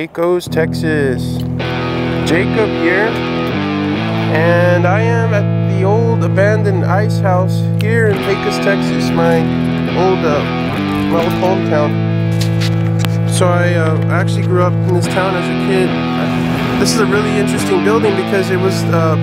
Pecos, Texas. Jacob here, and I am at the old abandoned ice house here in Pecos, Texas, my old, uh, my old hometown. So I uh, actually grew up in this town as a kid. This is a really interesting building because it was, uh,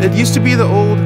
it used to be the old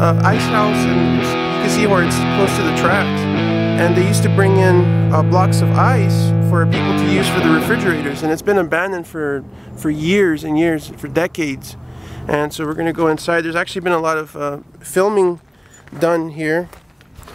uh, ice house, and you can see where it's close to the tracks. And they used to bring in uh, blocks of ice for people to use for the refrigerators and it's been abandoned for for years and years for decades. And so we're gonna go inside. There's actually been a lot of uh, filming done here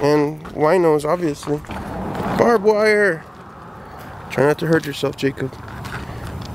and winos obviously. Barbed wire! Try not to hurt yourself Jacob.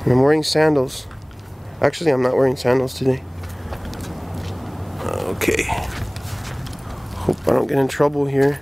And I'm wearing sandals. Actually I'm not wearing sandals today. Okay. Hope I don't get in trouble here.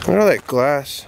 Look at all that glass.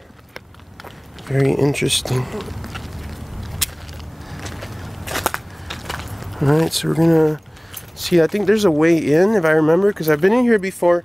Very interesting. Alright, so we're gonna see. I think there's a way in, if I remember, because I've been in here before.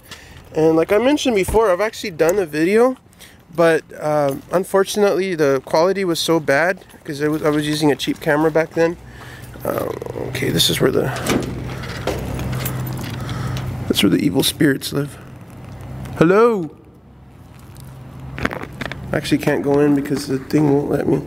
And like I mentioned before, I've actually done a video, but uh, unfortunately the quality was so bad because I was, I was using a cheap camera back then. Uh, okay, this is where the that's where the evil spirits live. Hello. Actually can't go in because the thing won't let me.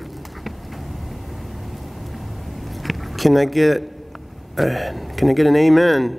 Can I get uh, can I get an amen?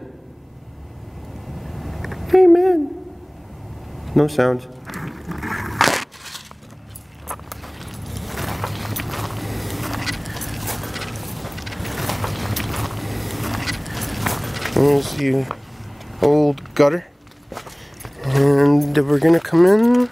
Amen. No sounds. There's the old gutter. And we're gonna come in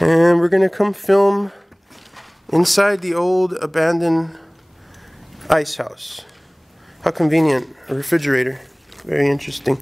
and we're gonna come film inside the old abandoned ice house. How convenient, a refrigerator. Very interesting.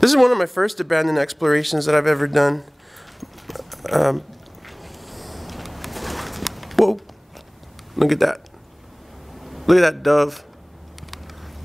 This is one of my first abandoned explorations that I've ever done. Um, whoa, look at that. Look at that dove.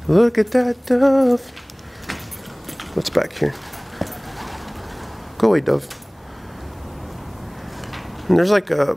Look at that dove. What's back here? Go away, dove. And there's like a,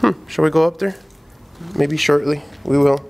hmm, shall we go up there? Maybe shortly, we will.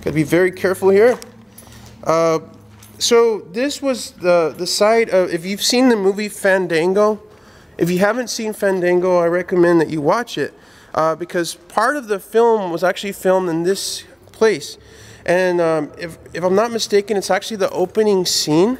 Gotta be very careful here. Uh, so this was the, the site of, if you've seen the movie Fandango, if you haven't seen Fandango, I recommend that you watch it. Uh, because part of the film was actually filmed in this place. And um, if, if I'm not mistaken, it's actually the opening scene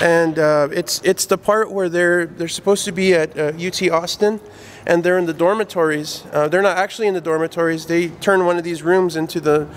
and uh, it's it's the part where they're they're supposed to be at uh, UT Austin, and they're in the dormitories. Uh, they're not actually in the dormitories. They turn one of these rooms into the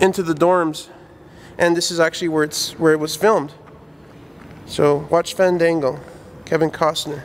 into the dorms, and this is actually where it's where it was filmed. So watch Fandango, Kevin Costner.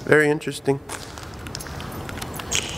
Very interesting.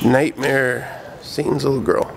Nightmare, Satan's little girl.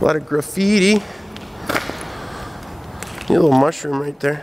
A lot of graffiti. A little mushroom right there.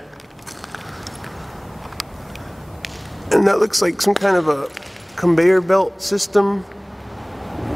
And that looks like some kind of a conveyor belt system.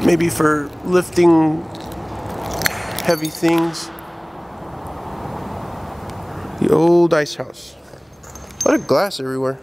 Maybe for lifting heavy things. The old ice house. A lot of glass everywhere.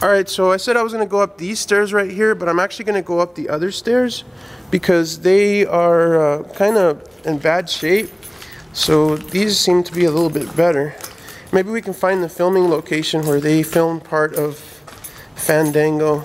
Alright, so I said I was going to go up these stairs right here, but I'm actually going to go up the other stairs because they are uh, kind of in bad shape. So these seem to be a little bit better. Maybe we can find the filming location where they filmed part of Fandango.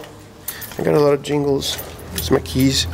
I got a lot of jingles. There's my keys.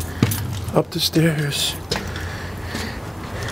Up the stairs.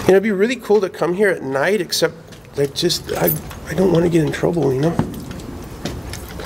You know, it'd be really cool to come here at night, except I just, I, I don't want to get in trouble, you know?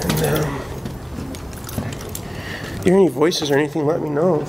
And, um, hear any voices or anything, let me know.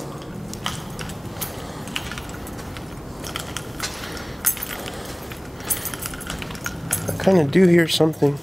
Kind of do hear something.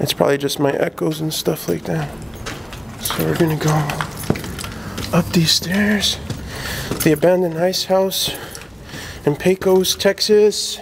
It's probably just my echoes and stuff like that. So we're gonna go up these stairs. The abandoned ice house in Pecos, Texas.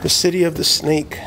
The city of the snake.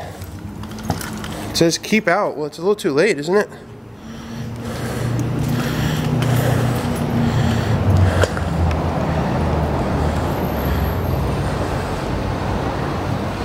It says keep out. Well, it's a little too late, isn't it?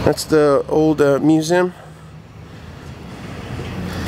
That's the old uh, museum.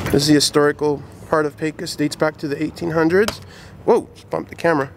This is the historical part of Pecos. Dates back to the 1800s. Whoa, just bumped the camera.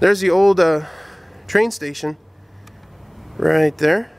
There's the old uh, train station right there.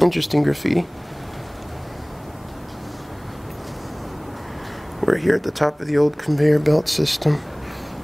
Interesting graffiti. We're here at the top of the old conveyor belt system.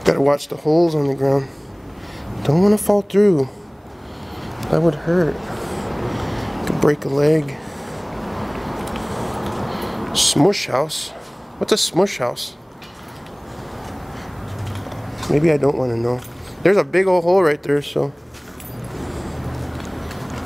Gotta watch the holes on the ground. Don't want to fall through. That would hurt. Could break a leg. Smush house. What's a smush house? Maybe I don't want to know. There's a big old hole right there, so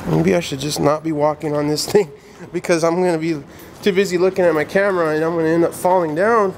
maybe I should just not be walking on this thing because I'm going to be too busy looking at my camera and I'm going to end up falling down.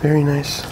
Very nice.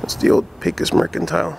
That's the old Pecos Mercantile.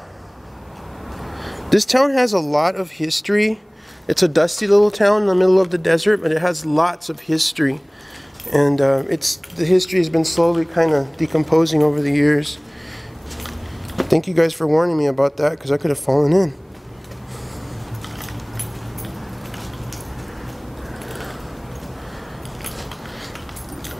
This town has a lot of history. It's a dusty little town in the middle of the desert, but it has lots of history. And uh, it's the history has been slowly kind of decomposing over the years. Thank you guys for warning me about that because I could have fallen in.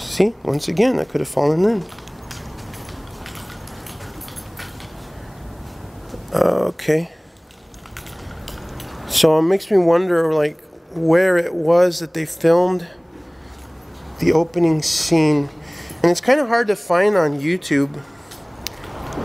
See, once again, I could have fallen in. Okay. So it makes me wonder, like, where it was that they filmed the opening scene. And it's kind of hard to find on YouTube.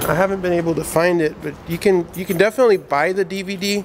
I haven't been able to find it, but you can you can definitely buy the DVD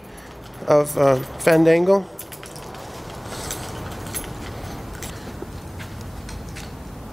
of uh, Fandango.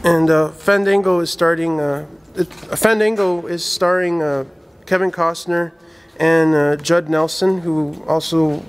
And uh, Fandango is starting. Uh, it, Fandango is starring uh, Kevin Costner and uh, Judd Nelson, who also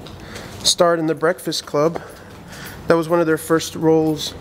starred in The Breakfast Club. That was one of their first roles.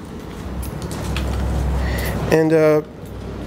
And uh,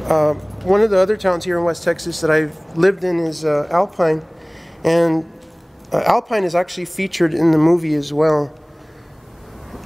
uh, one of the other towns here in West Texas that I've lived in is uh, Alpine. And uh, Alpine is actually featured in the movie as well,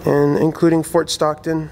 and including Fort Stockton,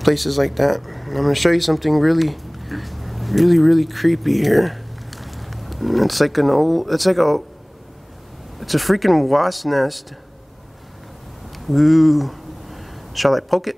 places like that. I'm going to show you something really, really, really creepy here. It's like an old, it's like a, it's a freaking wasp nest. Ooh. Shall I poke it?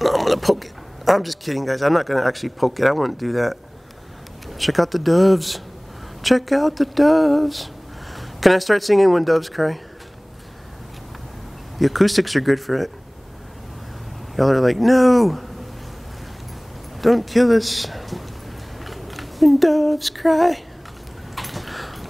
No, I'm gonna poke it. I'm just kidding, guys. I'm not gonna actually poke it. I wouldn't do that. Check out the doves. Check out the doves. Can I start singing When Doves Cry? The acoustics are good for it. Y'all are like, no. Don't kill us when doves cry.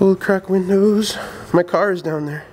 Old crack windows. My car is down there.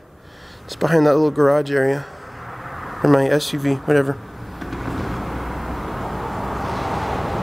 It's behind that little garage area. Or my SUV, whatever.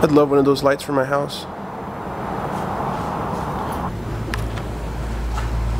I'd love one of those lights for my house.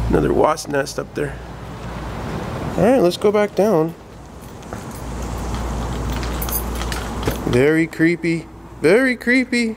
Another wasp nest up there. Alright, let's go back down. Very creepy. Very creepy.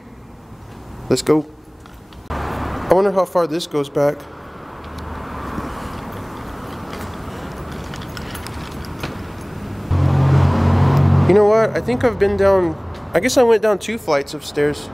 Let's go. I wonder how far this goes back. You know what? I think I've been down, I guess I went down two flights of stairs.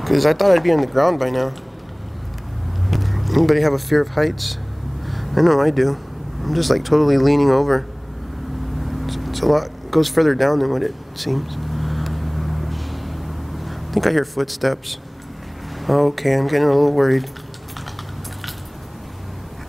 Because I thought I'd be on the ground by now. Anybody have a fear of heights? I know I do. I'm just like totally leaning over. It's, it's a lot, goes further down than what it seems. I think I hear footsteps. Okay, I'm getting a little worried.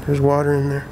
There's water in there.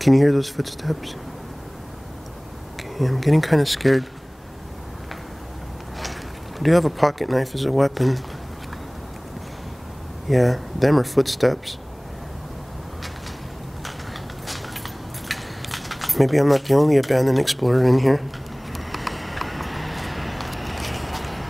Can you hear those footsteps? Okay, I'm getting kind of scared. I do have a pocket knife as a weapon. Yeah, them are footsteps. Maybe I'm not the only abandoned explorer in here.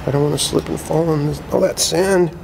I don't want to slip and fall on this, all that sand.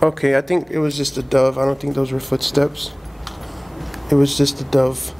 Okay, I think it was just a dove. I don't think those were footsteps. It was just a dove.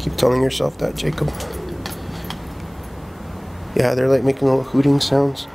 Keep telling yourself that, Jacob. Yeah, they're like making little hooting sounds.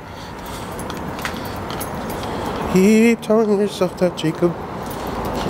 Keep telling yourself that, Jacob.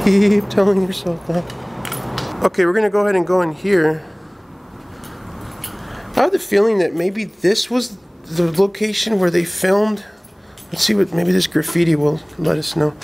Keep telling yourself that. Okay, we're gonna go ahead and go in here. I have the feeling that maybe this was the location where they filmed. Let's see what, maybe this graffiti will let us know.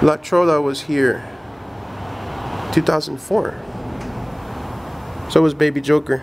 La Trola was here. 2004. So was Baby Joker.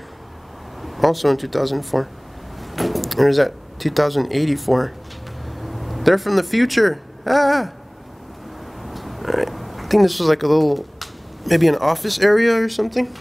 Also in 2004. Or is that 2084? They're from the future. Ah! Alright. I think this was like a little, maybe an office area or something.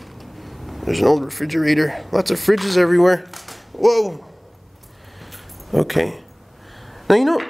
There's an old refrigerator. Lots of fridges everywhere. Whoa! Okay. Now, you know,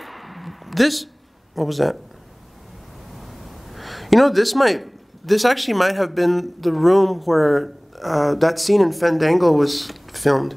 this, what was that? You know, this might, this actually might have been the room where uh, that scene in Fandango was filmed.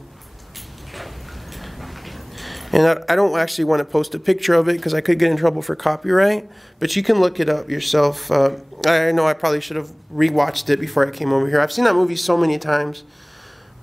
And I, don't actually want to post a picture of it because I could get in trouble for copyright, but you can look it up yourself. Uh, I know I probably should have rewatched it before I came over here. I've seen that movie so many times.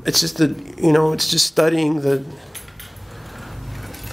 It's just the, you know, it's just studying the,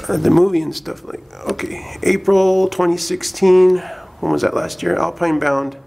uh, the movie and stuff like. Okay, April 2016. When was that last year? Alpine Bound.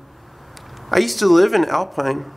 I used to live in Alpine,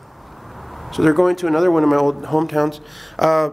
so they're going to another one of my old hometowns. Uh,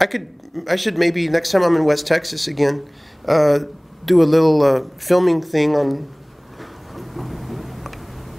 I could, I should maybe next time I'm in West Texas again, uh, do a little uh, filming thing on.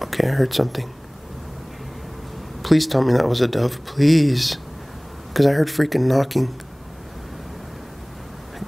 Okay, I heard something. Please tell me that was a dove, please, because I heard freaking knocking.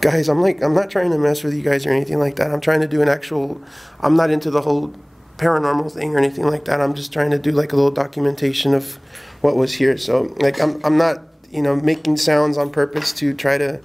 Guys, I'm like, I'm not trying to mess with you guys or anything like that. I'm trying to do an actual. I'm not into the whole paranormal thing or anything like that. I'm just trying to do like a little documentation of what was here. So like, I'm, I'm not you know, making sounds on purpose to try to.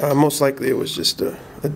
Uh, most likely, it was just a, a,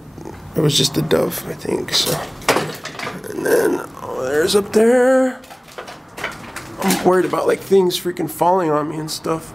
it was just a dove, I think. So, and then oh, there's up there. I'm worried about like things freaking falling on me and stuff.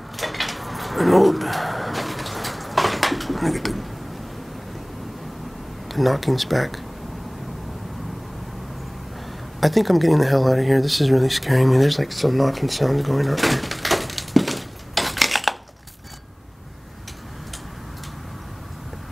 An old. Look at the the knockings back. I think I'm getting the hell out of here. This is really scaring me. There's like some knocking sounds going on here.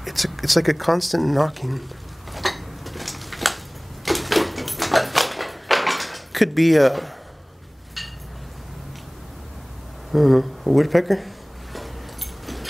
It's a, it's like a constant knocking. Could be a, I don't know, a woodpecker.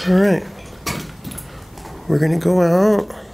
All right, we're gonna go out.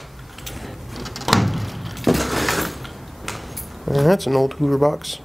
That's an old Hoover box.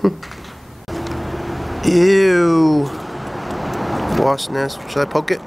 Hmm. Ew. Wasp nest. Should I poke it?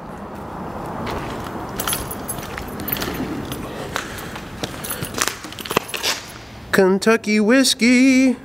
Kentucky whiskey.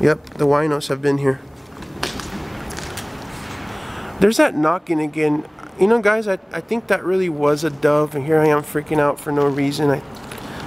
Yep, the winos have been here. There's that knocking again. You know, guys, I, I think that really was a dove, and here I am freaking out for no reason. I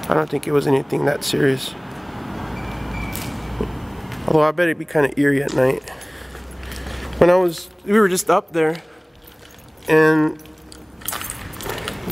I don't think it was anything that serious. Although I bet it'd be kind of eerie at night. When I was, we were just up there and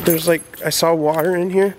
there's like, I saw water in here.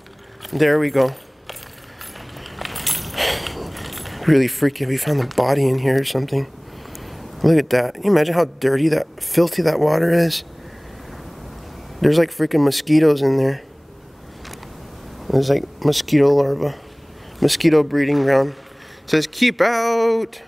There we go. Really freaky. We found the body in here or something. Look at that. Can you imagine how dirty that, filthy that water is? There's like freaking mosquitoes in there. There's like mosquito larva, mosquito breeding ground. Says keep out.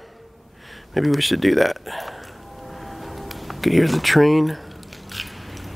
Maybe we should do that. You can hear the train.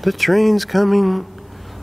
The train's coming.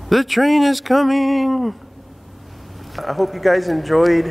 The train is coming. I hope you guys enjoyed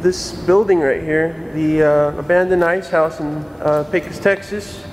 this building right here, the uh, abandoned ice house in uh, Pecos, Texas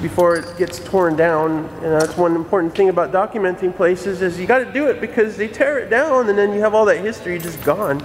before it gets torn down. And that's one important thing about documenting places is you got to do it because they tear it down and then you have all that history just gone.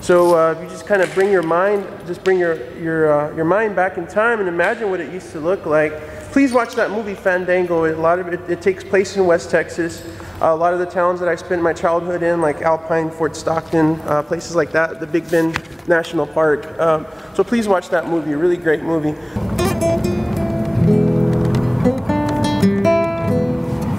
So uh, if you just kind of bring your mind, just bring your your uh, your mind back in time and imagine what it used to look like. Please watch that movie Fandango. A lot of it, it takes place in West Texas. Uh, a lot of the towns that I spent my childhood in, like Alpine, Fort Stockton, uh, places like that, the Big Bend National Park. Um, so please watch that movie. Really great movie.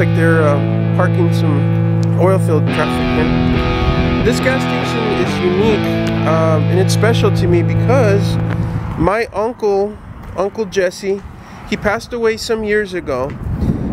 Like they're uh, parking some oil field traffic here. This gas station is unique um, and it's special to me because my uncle, Uncle Jesse, he passed away some years ago.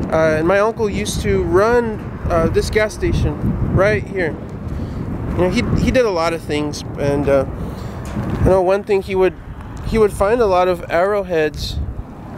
Uh, and my uncle used to run uh, this gas station right here. You know, he, he did a lot of things, and uh, you know, one thing he would he would find a lot of arrowheads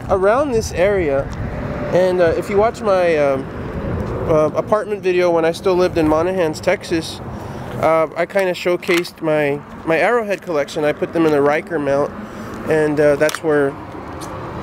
around this area. And uh, if you watch my um, uh, apartment video when I still lived in Monahans, Texas, uh, I kind of showcased my my arrowhead collection. I put them in the Riker mount, and that's where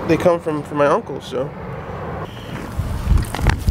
they come from from my uncle. So.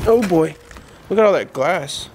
Oh boy. Look at all that glass.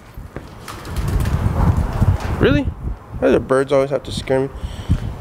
Really? Why do the birds always have to scare me?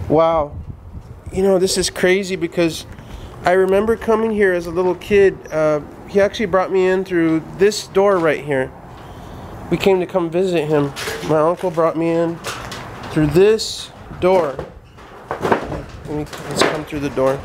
Wow. You know, this is crazy because I remember coming here as a little kid. He actually brought me in through this door right here. We came to come visit him. My uncle brought me in through this door. Let me, let's come through the door.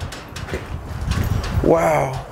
Wow.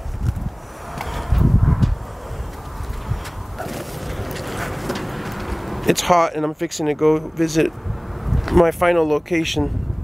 it's hot and I'm fixing to go visit my final location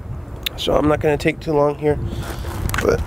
so I'm not going to take too long here but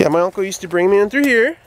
yeah my uncle used to bring me in through here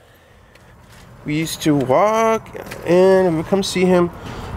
we used to walk and come see him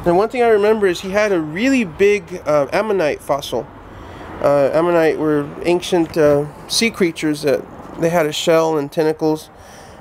and one thing I remember is he had a really big uh, ammonite fossil uh, ammonite were ancient uh, sea creatures that they had a shell and tentacles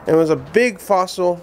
and it was a big fossil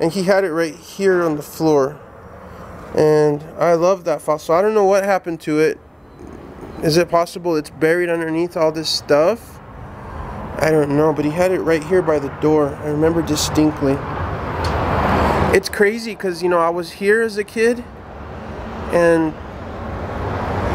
and he had it right here on the floor and I love that fossil. I don't know what happened to it. Is it possible it's buried underneath all this stuff? I don't know, but he had it right here by the door. I remember distinctly. It's crazy because, you know, I was here as a kid and,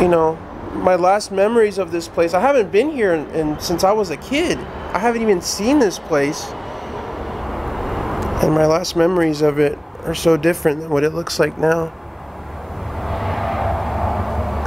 you know, my last memories of this place, I haven't been here in, in, since I was a kid. I haven't even seen this place. And my last memories of it are so different than what it looks like now.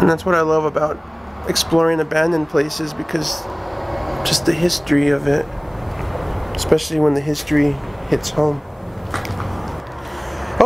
And that's what I love about exploring abandoned places because just the history of it, especially when the history hits home.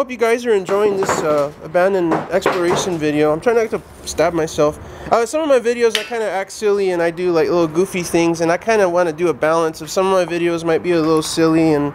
Hope you guys are enjoying this uh, abandoned exploration video. I'm trying not to stab myself. Uh, some of my videos I kind of act silly and I do like little goofy things and I kind of want to do a balance of some of my videos might be a little silly and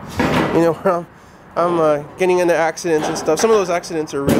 you know I'm, I'm uh, getting into accidents and stuff. Some of those accidents are real.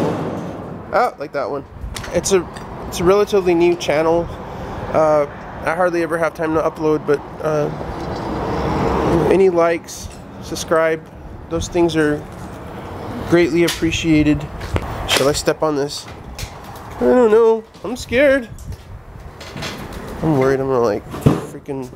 Ah, like that one. It's a it's a relatively new channel. Uh, I hardly ever have time to upload, but uh, any likes, subscribe, those things are greatly appreciated. Shall I step on this? I don't know. I'm scared. I'm worried I'm gonna like freaking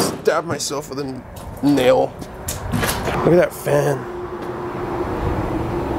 stab myself with a nail. Look at that fan.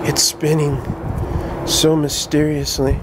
It's spinning so mysteriously.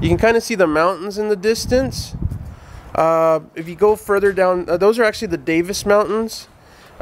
You can kind of see the mountains in the distance. Uh, if you go further down, uh, those are actually the Davis Mountains.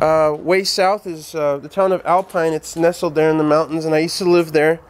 Uh, way south is uh, the town of Alpine. It's nestled there in the mountains, and I used to live there.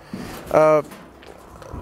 Uh,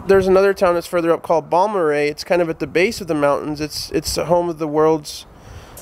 there's another town that's further up called Balmorhea. It's kind of at the base of the mountains. It's it's the home of the world's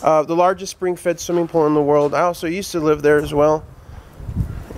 uh, the largest spring-fed swimming pool in the world. I also used to live there as well,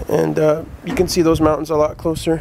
and you can see those mountains a lot closer.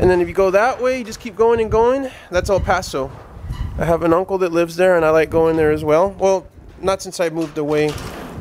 And then if you go that way, you just keep going and going, that's El Paso. I have an uncle that lives there and I like going there as well. Well, not since I moved away.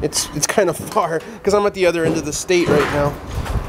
It's it's kind of far because I'm at the other end of the state right now.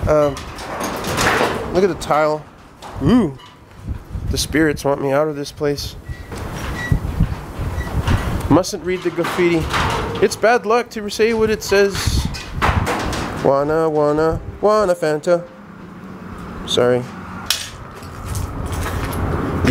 Um, look at the tile. Ooh, the spirits want me out of this place. Mustn't read the graffiti. It's bad luck to say what it says. Wanna, wanna, wanna Fanta. Sorry.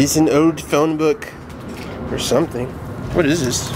It's an old phone book or something. What is this?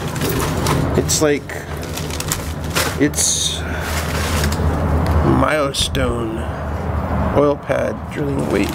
It's like it's milestone oil pad drilling weight.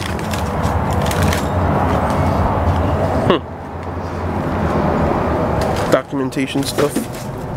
Hmm. Documentation stuff.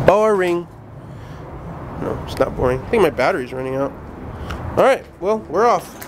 Boring. No, it's not boring. I think my battery's running out. Alright, well, we're off.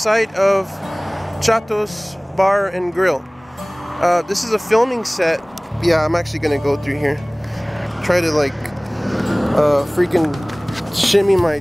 Site of Chatos Bar and Grill. Uh, this is a filming set. Yeah, I'm actually gonna go through here. Try to like uh, freaking shimmy my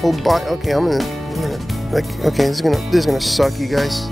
whole body. Okay, I'm gonna, I'm gonna like okay, this is gonna this is gonna suck, you guys.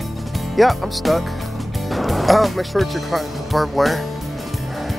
Yeah, I'm stuck. Oh, my shorts are caught in the barbed wire.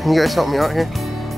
Can you guys help me out here?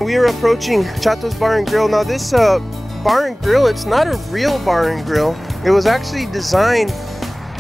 We are approaching Chatos Bar and Grill. Now this uh, bar and grill, it's not a real bar and grill. It was actually designed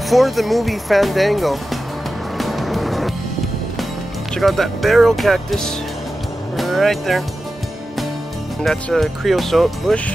for the movie Fandango. Check out that barrel cactus right there. And that's a creosote bush.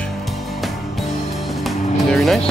Very nice.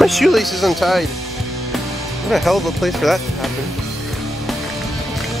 My shoelace is untied. What a hell of a place for that to happen.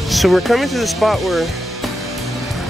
So we're coming to the spot where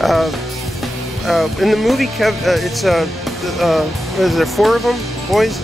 uh, uh, in the movie, Kev, uh, it's uh, uh, what is there four of them boys?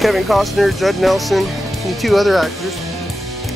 Kevin Costner, Judd Nelson, and two other actors.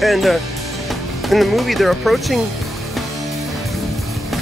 And uh, in the movie, they're approaching.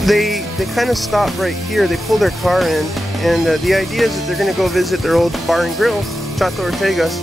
They they kind of stop right here. They pull their car in, and uh, the idea is that they're going to go visit their old bar and grill, Chato Ortega's.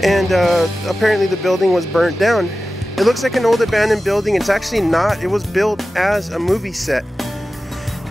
And uh, apparently, the building was burnt down. It looks like an old abandoned building. It's actually not. It was built as a movie set.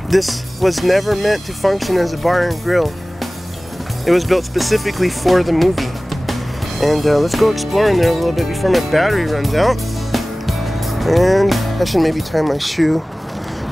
This was never meant to function as a bar and grill. It was built specifically for the movie. And uh, let's go explore in there a little bit before my battery runs out. And I should maybe tie my shoe,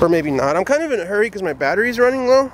or maybe not. I'm kind of in a hurry because my battery's running low.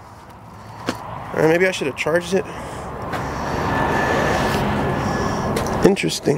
Or maybe I should have charged it. Interesting.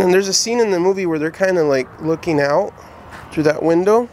And there's a scene in the movie where they're kind of like looking out through that window.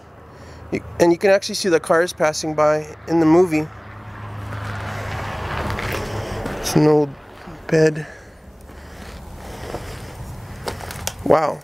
And you can actually see the cars passing by in the movie. It's an old bed. Wow.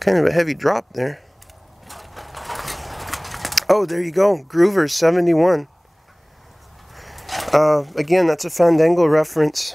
Kind of a heavy drop there. Oh, there you go. Groover's 71. Uh, again, that's a Fandango reference.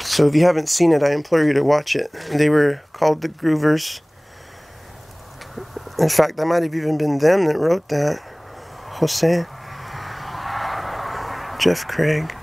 So if you haven't seen it, I implore you to watch it. They were called the Groovers. In fact, that might have even been them that wrote that. Jose. Jeff Craig.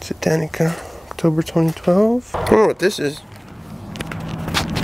Satanica, October 2012. I don't know what this is.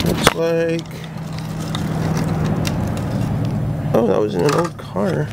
Looks like. Oh, that was in an old car.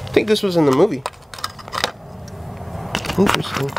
I think this was in the movie. Interesting.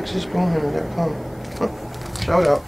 TexasBowhunter.com. Huh. Shout out.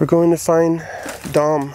We're going to find Dom.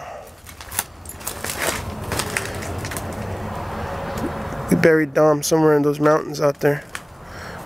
We buried Dom somewhere in those mountains out there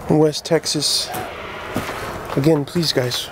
in West Texas. Again, please guys,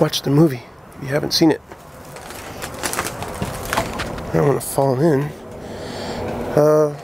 watch the movie if you haven't seen it. I don't want to fall in. Uh,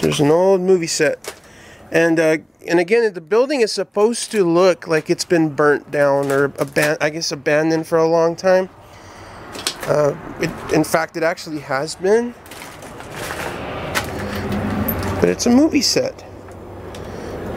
there's an old movie set. And uh, and again, the building is supposed to look like it's been burnt down or aban I guess abandoned for a long time. Uh, it, in fact, it actually has been. But it's a movie set.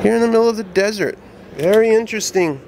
Here in the middle of the desert. Very interesting.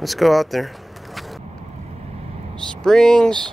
Let's go out there. Springs.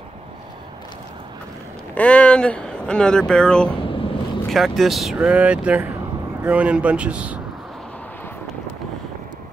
And another barrel cactus right there. Growing in bunches.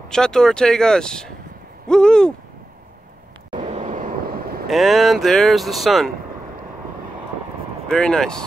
Chato Ortegas. Woohoo! And there's the sun. Very nice.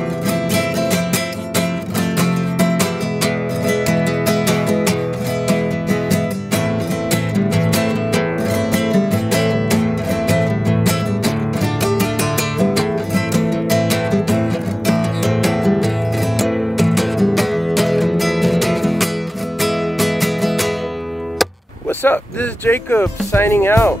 Jacob signing out.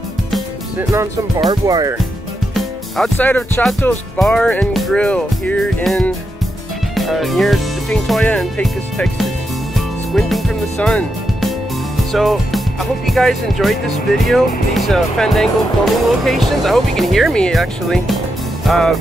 sitting on some barbed wire. outside of Chato's Bar and Grill here in uh, near between Toyah and Pecos, Texas. Squinting from the sun. So I hope you guys enjoyed this video, these uh, Fandango filming locations. I hope you can hear me actually. Uh,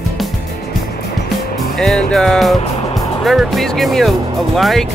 and uh, remember, please give me a, a like,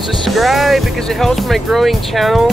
subscribe because it helps my growing channel.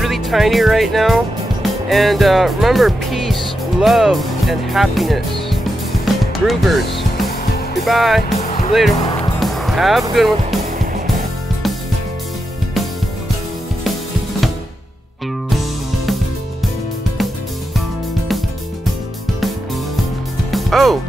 Really tiny right now. And uh, remember, peace, love, and happiness. Groovers. Goodbye. See you later. Have a good one. Oh,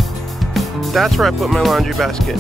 that's where I put my laundry basket.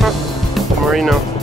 Huh. Know.